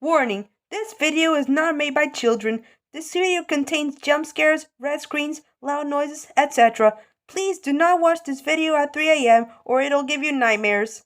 Warning this video is not made by children. This video contains jump scares, red screens, loud noises, etc. Please do not watch this video at 3 a.m. or it'll give you nightmares.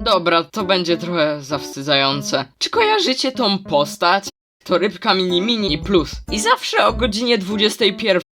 Dobra, to będzie trochę zawstydzające. Czy kojarzycie tą postać? To rybka mini mini plus. I zawsze o godzinie 21.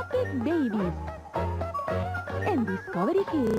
Muppet Babies en Discovery Kids.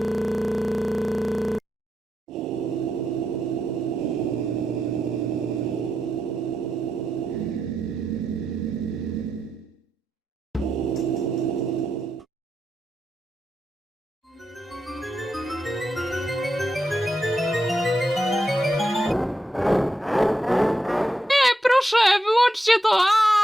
Nie, proszę, wyłączcie to! Aaaa!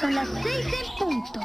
Son las seis en punto.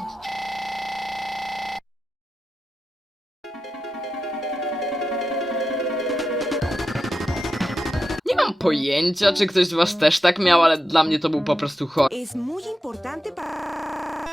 Pojęcia, czy ktoś z was też tak miał, ale dla mnie to był po prostu chor. Es muy importante para...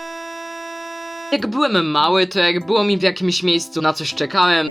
Jak byłem mały, to jak było mi w jakimś miejscu na coś czekałem,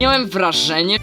miałem wrażenie,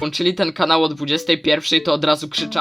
włączyli ten kanał o 21, to od razu krzyczałem.